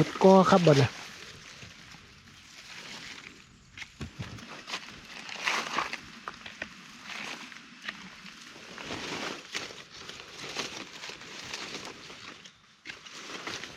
ห็ดก้อครับบ่เนี่ย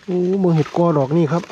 โอ้มือเห็ดกอดอกนี่ครับ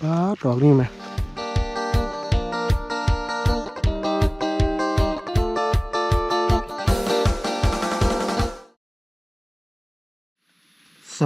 ป้าดอกนี่ไหม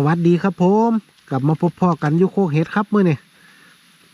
วัสดีครับผมกลับมาพบพ่อกันอยุโคกเห็ดครับเมื่อนี่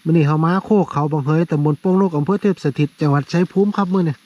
มื่อนี่เขามาโคกเขาบางเฮยตำบลโป่งโลกอำเภอเทพสถิตจังหวัดชัยภูมิครับเมื่อนี่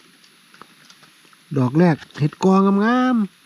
ดอกแรกเห็ดกองงามๆ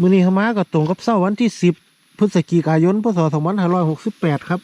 มื่อนี้เขามาก็ตรงกับเสาร์วันที่สิบพฤศจิกายนพศสองพันห้าร้อยหกสิบแปดครับ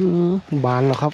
อืม บานแล้วครับ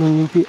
มึงพี่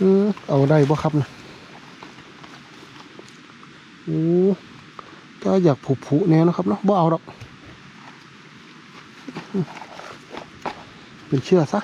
อืมเอาได้บ่ครับนะโอ้ถ้าอยากผุผุๆแนวนะครับเนาะบ่เอาหรอกอืมเป็นเชื่อซะ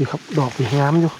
พี่ครับ ดอกสีงามอยู่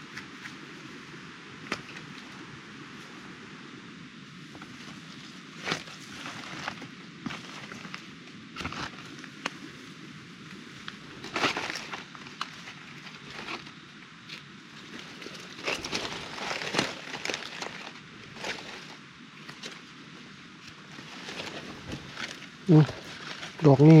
อกนี่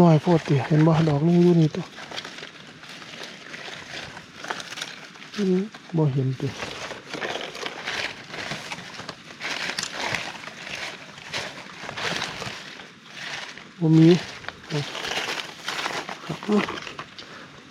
น้อยโพดติเห็นบ่ดอกนี่อยู่นี่ตัวบ่เห็นติบ่มี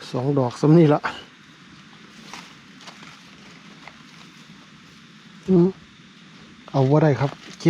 สองดอกสำนี่ละเอาว่าได้ครับแก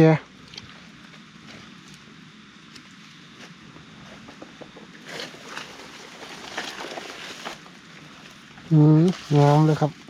อืมงา มเลยครับ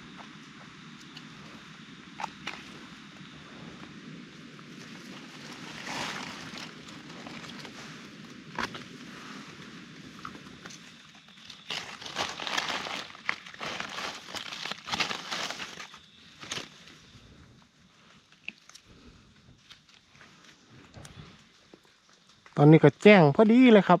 ตอนนี้ก็แจ้งพอดีเลยครับ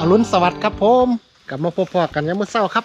อรุณสวัสดิ์ครับผมกลับมาพบๆกันยามมื้อเช้าครับ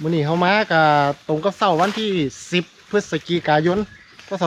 มื้อนี้เฮามากับตรงกับเช้าวันที่ 10 พฤศจิกายน พศ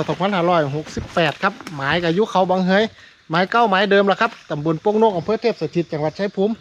2568 ครับ หมายกับยุคเขาบางเฮยหมายเก้าหมายเดิมล้วครับตำบลโป่งนกอำเภอเทพสถิตจังหวัดชัยภูมิ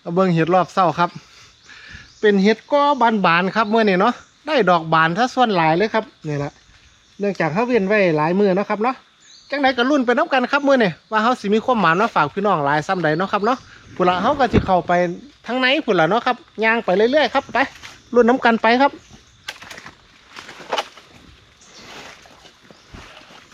เอาเบิ่งเห็ดรอบเช้าครับ เป็นเห็ดก้อบานครับเมื่อนี้เนาะได้ดอกบานถ้าส่วนหลายเลยครับนี่แหละเนื่องจากเขาเวียนไว้หลายมือเนาะครับเนาะจังไหนก็รุ่นไปน้ำกันครับเมื่อนี้ว่าเขาสิมีความหมายมาฝากพี่น้องหลายซ้ำใดเนาะครับเนาะพุ่นละเขาก็จะเข้าไปทั้งในพุ่นละเนาะครับย่างไปเรื่อยๆครับไปรุ่นน้ำกันไปครับ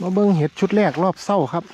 มาเบิ้งเห็ดชุดแรกรอบเศร้าครับ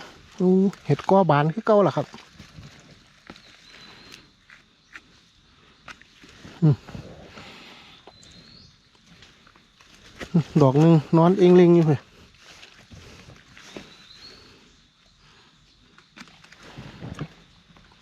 อู้เห็ดกอบานคือเก่าล่ะครับดอกหนึ่งนอนเองเล็งอยู่เลย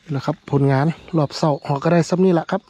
นี่แหละครับ ผลงานรอบเสาหอก็ได้ซ้ำนี่แหละครับ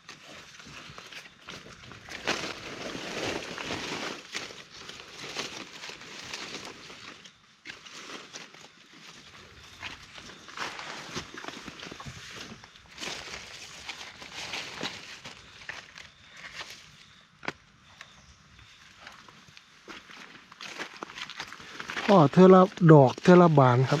พ่อเธอละดอกเธอละบานครับ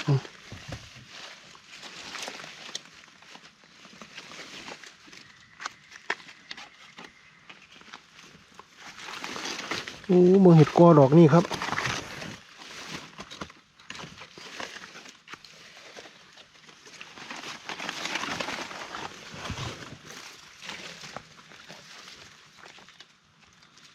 โอ้เมืองเห็ดกอดอกนี่ครับ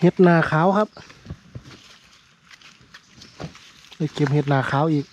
เห็ดนาขาวครับไปเก็บเห็ดนาขาวอีก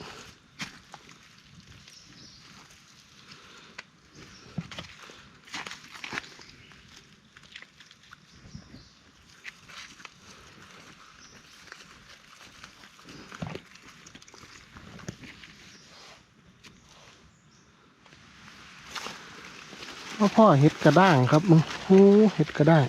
พ่อพ่อเห็ดกระด้างครับมึงโอ้เห็ดกระด้าง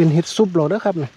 เป็นเห็ดซุปหรอเด้อครับเนี่ย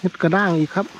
เห็ดกระด้างอีกครับ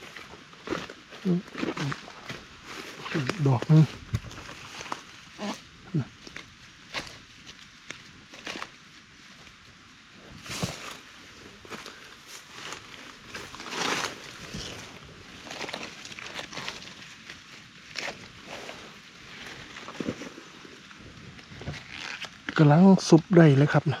กำลังซุบได้เลยครับนะ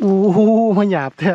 โอ้โหมาหยาบแท้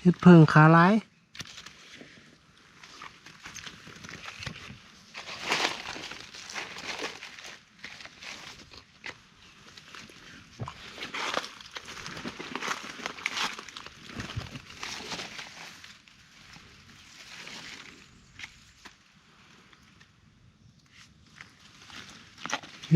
เฮ็ดเพิงขาร้าย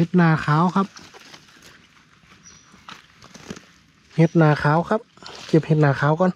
ดนาขาวครับ เห็ดนาขาวครับ เก็บเห็ดนาขาวก่อน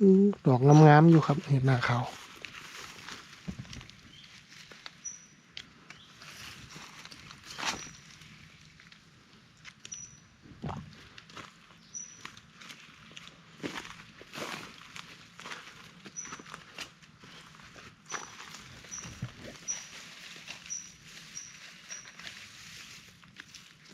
อืมดอกงามๆอยู่ครับ เห็ดนาขาว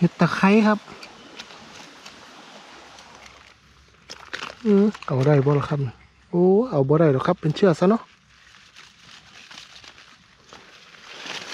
เห็ดตะไคร้ครับอืมเอาได้บ่ละครับโอ้เอาบ่ได้หรอกครับ เป็นเชือกซะเนาะ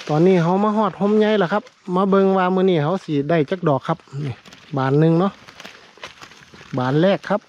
ตอนนี้เขามาหอดหมใหญ่ละครับ มาเบิงว่ามือนี่เขาสีได้จักดอกครับนี่บานหนึ่งเนาะบานแรกครับ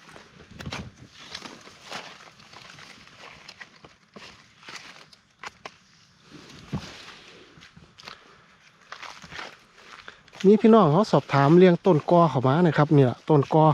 มีพี่น้องเขาสอบถามเรื่องต้นกอเขามานะครับ เนี่ยต้นกอ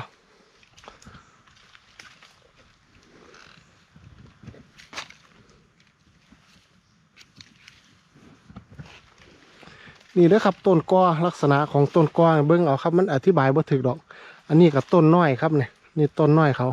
นี่เด้อครับต้นกอลักษณะของต้นกอเบิ้งเอาครับ มันอธิบายบ่ถึกดอก อันนี้กับต้นน้อยครับเนี่ยนี่ต้นน้อยเขา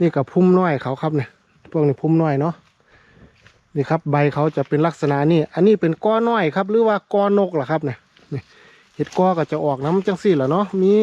นี่กับพุ่มน้อยเขาครับเนี่ยพวกนี้พุ่มน้อยเนาะนี่ครับใบเขาจะเป็นลักษณะนี้อันนี้เป็นกอน้อยครับ หรือว่ากอนกเหรอครับเนี่ย ห็ดก้อก็จะออกน้ำจังสี่แหละเนาะมี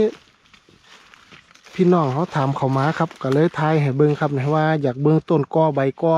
พี่น้องเขาถามเขามาครับก็เลยทายให้เบิ้งครับเนี่ยว่าอยากเบิ้งต้นกอใบกอ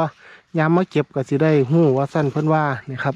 ยามมาเก็บก็สิได้หู้ว่าสั้นเพิ่นว่านี่ครับ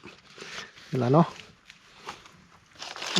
นี่แหละเนาะ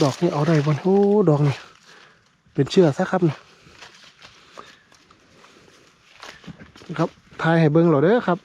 ดอกนี่เอาได้บนโอ้ดอกนี่เป็นเชือกซะครับนี่ครับทายให้เบิ้งเราเด้อครับ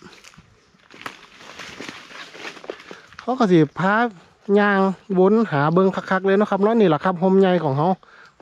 เขาก็สิพา ยางวนหาเบิ้งคักๆเลยนะครับเนาะนี่แหละครับโฮมใหญ่ของเขา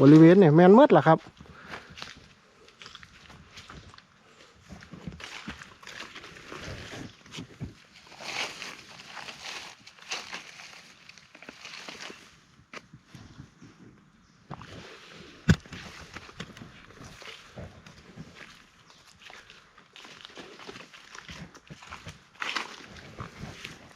บริเวณเนี่ยแมนเมดแหละครับ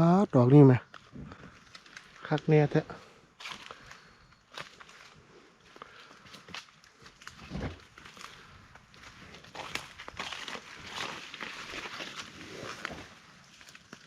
ป้าดอกนี่ไหมคักแน่แท้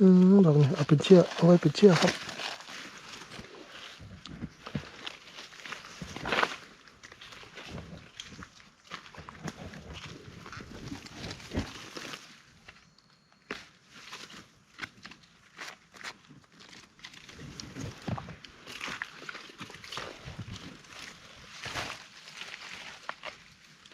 อืมดอกนี่เอาเป็นเชือกเอาไว้เป็นเชือกครับ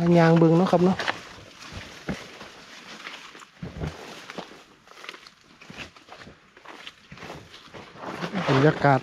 พายางเบิงเนาะครับเนาะบรรยากาศ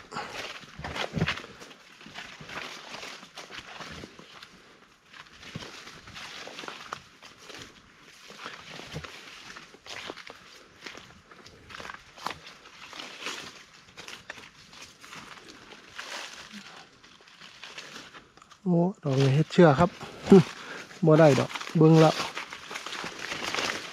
โอ้ดอกนี้เฮ็ดเชื่อครับ บ่ได้ดอก เบิ้งละ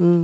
อืม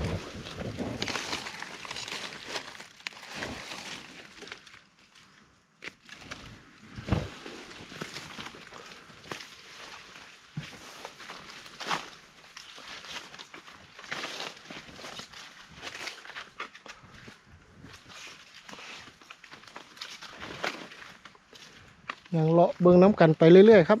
ยังเลาะเบิ่งน้ำ กันไปเรื่อย ๆ ครับ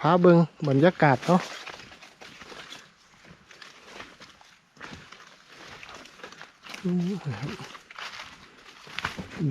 พาเบิงบรรยากาศเนาะ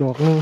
ดอกนึง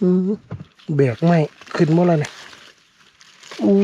อืมแบกไม่ ขึ้นหมดแล้วเนี่ยอู้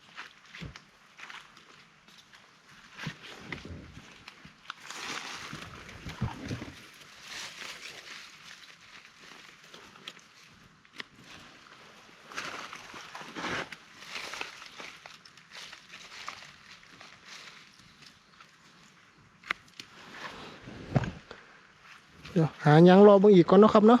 เดี๋ยวหายังรอบางอีกก่อนเนาะครับเนาะ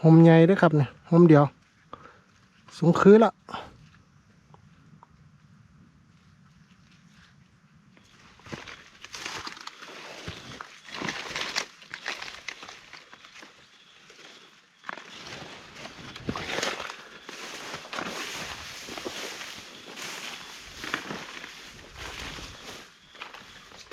หอมใหญ่ด้วยครับเนี่ยหอมเดียว สูงคืนละ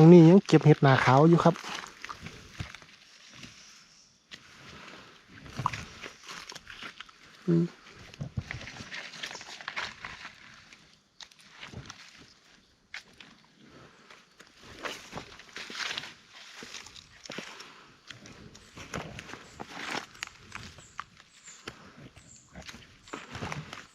ช่วงนี้ยังเก็บเห็ดหนาขาวอยู่ครับ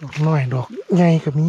ดอกน้อย ดอกใหญ่ก็มี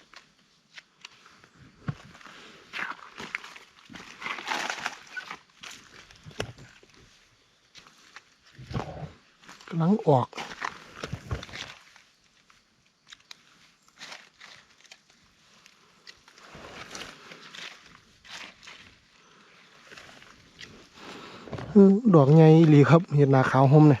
ดอกใหญ่อีหลีครับเห็ดนาขาวห่มเนี่ย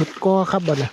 เห็ดก้อครับบ่เนี่ย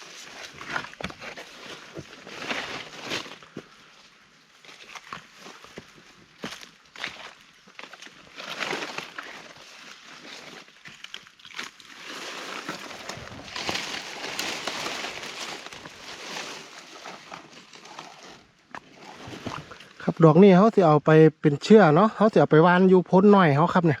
ครับดอกนี้เขาจะเอาไปเป็นเชื่อเนาะเขาจะเอาไปวานอยู่พ้นหน่อยเขาครับเนี่ย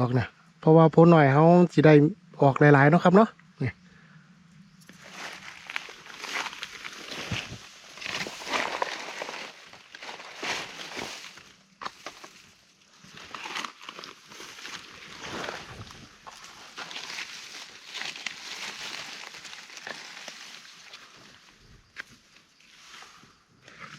ดอกเนี่ย เพราะว่าพ้นหน่อยเขาสิได้ออกหลายๆเนาะครับเนาะนี่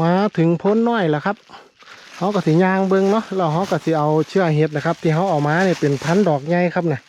มาถึงพ้นน้อยแล้วครับเขาก็สิยางเบิงเนาะแล้วเขาก็สิเอาเชือกเห็ดนะครับ ที่เขาเอามาเนี่ยเป็นพันธุ์ดอกใหญ่ครับเนี่ย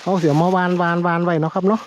เขาเสียมาวานวานวานไว้เนาะครับเนาะ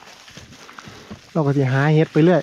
เราก็สิหาเห็ดไปเรื่อย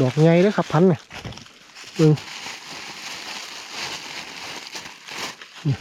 ดอกใหญ่เลยครับพันธุ์เนี่ยเบิงอืม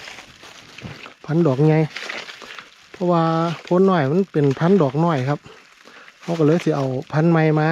พันธุ์ดอกใหญ่เพราะว่าพ้นน้อยมันเป็นพันธุ์ดอกน้อยครับ เขาก็เลยสิเอาพันธุ์ใหม่มา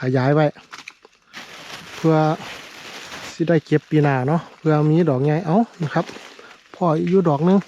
ขยายไว้ เพื่อสิได้เก็บปีหน้าเนาะเพื่อมีดอกใหญ่เอานะครับพ่ออยู่ดอกหนึง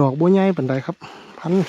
ดอกบัวใหญ่ปันใดครับ พันธุ์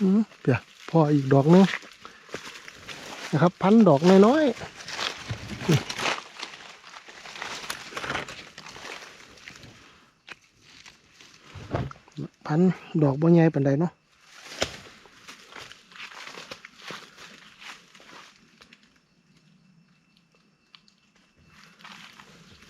อืมเปีย พ่ออีกดอกหนึงนะครับ พันธุ์ดอกน้อยๆพันธุ์ดอกบัวใหญ่ปันใดเนาะ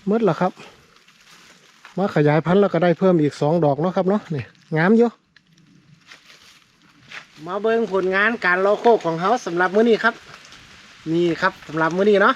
หมดแล้วครับ มาขยายพันธุ์แล้วก็ได้เพิ่มอีกสองดอกเนาะครับเนาะนี่งามอยู่ มาเบิ่งผลงานการโลโคของเขาสำหรับมื้อนี้ครับ นี่ครับสำหรับมื้อนี้เนาะ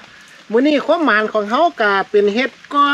มื้อนี้ความหมานของเขาก็เป็นเห็ดก้อ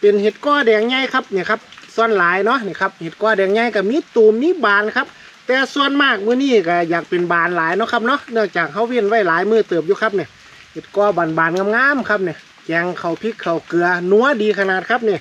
เป็นเห็ดก้อแดงใหญ่ครับเนี่ยครับส่วนหลายเนาะนี่ครับเห็ดก้อแดงใหญ่ก็มีตูมมีบานครับ แต่ส่วนมากมื้อนี้ก็อยากเป็นบานหลายเนาะครับเนาะเนื่องจากเขาเว้นไว้หลายมือเติบอยู่ครับเนี่ยเห็ดก้อบานๆงามๆครับเนี่ยแกงเขาพริกเขาเกลือนัวดีขนาดครับเนี่ย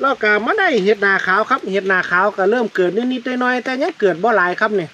แล้วก็มาได้เห็ดนาขาวครับเห็ดนาขาวก็เริ่มเกิดนิดๆหน่อยๆแต่ยังเกิดบ่หลายครับเนี่ย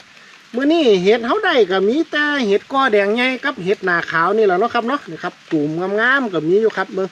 มื้อนี้เห็ดเฮาได้ก็มีแต่เห็ดก้อแดงใหญ่กับเห็ดหนาขาวนี่แหละเนาะครับเนาะนี่ครับตุ่มงามๆก็มีอยู่ครับเบิ่ง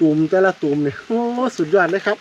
ตุ่มแต่ละตุ่มเนี่ยโอ้สุดยอดเลยครับ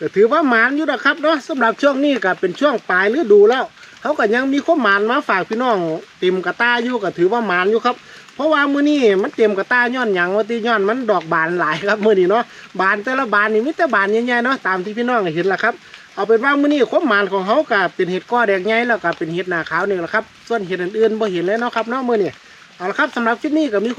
ก็ถือว่าหมานอยู่นะครับเนาะสำหรับช่วงนี้ก็เป็นช่วงปลายฤดูแล้วเขาก็ยังมีข้อหมานมาฝากพี่น้องเต็มกระตาอยู่ก็ถือว่าหมานอยู่ครับ เพราะว่ามื้อนี้มันเต็มกระตาย้อนหยังว่าที่ย้อนมันดอกบานหลายครับมื้อนี้เนาะบานแต่ละบานนี่มีแต่บานใหญ่ๆเนาะตามที่พี่น้องเห็นแหละครับ เอาเป็นว่ามื้อนี้ความหมานของเขากับเป็นเห็ดก้อแดงใหญ่แล้วกับเป็นเห็ดหนาขาวนี่แหละครับ ส่วนเห็ดอื่นๆบ่เห็นเลยเนาะครับเนาะมื้อนี้เอาละครับสำหรับคลิปนี้ก็มีค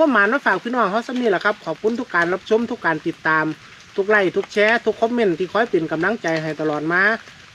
วามหมานมาฝากพี่น้องเขาสำนี้แหละครับขอบคุณทุกการรับชมทุกการติดตาม ทุกไลค์ทุกแชร์ทุกคอมเมนต์ที่คอยเป็นกำลังใจให้ตลอดมา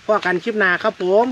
พอกันคลิปหน้าครับผม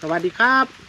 สวัสดีครับ